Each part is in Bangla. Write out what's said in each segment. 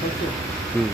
হুম।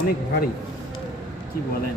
অনেক ভারী। কি বলেন?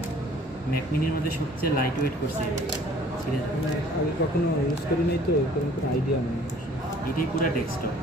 ম্যাকমিনির মধ্যে সবচেয়ে লাইট ওয়েট করছে। মানে আগে কখনো ইউজ করি নাই তো কোনো আইডিয়া নেই। এটাই পুরো ডেস্কটপ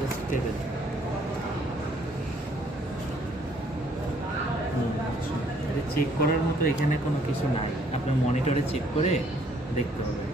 জাস্ট টেবিল চেক করার মতো এখানে কোনো কিছু নাই। আপনার মনিটরে চেক করে দেখতে হবে।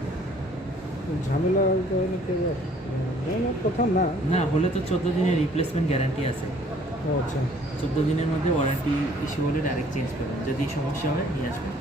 ঝামেলা কথা না। না হলে তো চোদ্দ দিনের রিপ্লেসমেন্ট গ্যারান্টি আছে। আচ্ছা। চোদ্দ দিনের মধ্যে ওয়ারেন্টি ইস্যু হলে ডাইরেক্ট চেঞ্জ করবেন। যদি সমস্যা হয় নিয়ে আসবেন।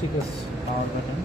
ঠিক আছে। Power button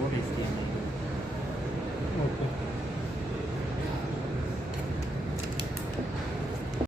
what is the